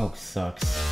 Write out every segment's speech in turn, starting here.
Oh, sucks.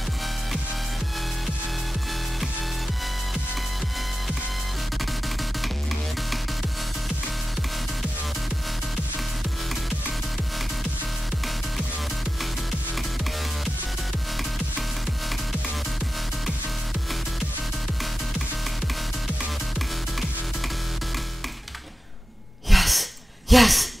Yes!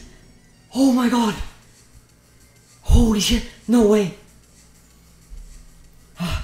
Oh my god! Holy shit! No way! I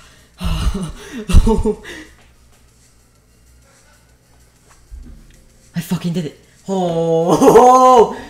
fucking did it! Oh!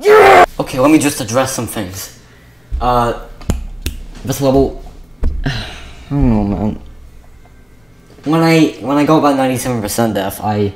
Yeah! Okay, let me just address some things. Uh, this level, I don't know, man. When I when I got about ninety seven percent death, I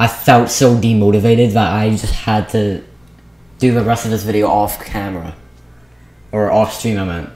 I felt so demotivated that I just had to do the rest of this video off camera. Or off stream, I meant.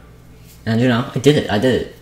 And you know, I did it, I did it.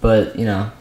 But, you know,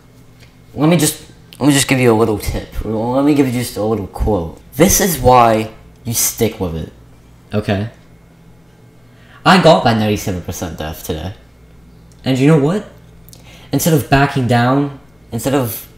let me just, let me just give you a little tip. Let me give you just a little quote. This is why you stick with it. Okay? I got that 97% death today. And you know what? Instead of backing down, instead of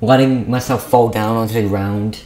letting myself fall down onto the ground,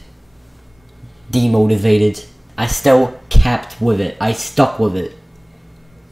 demotivated. I still kept with it. I stuck with it.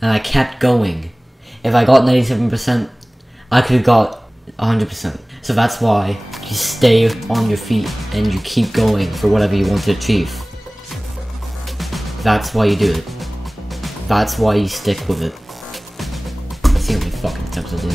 And I kept going. If I got 97%, I could have got 100%. So that's why you stay on your feet and you keep going for whatever you want to achieve. That's why you do it. That's why you stick with it. That's the only fucking attempts I do.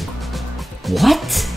What?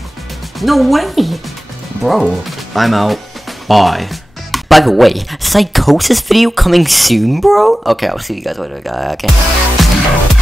No way! Bro, I'm out. Bye. By the way, psychosis video coming soon, bro? Okay, I'll see you guys later. Okay.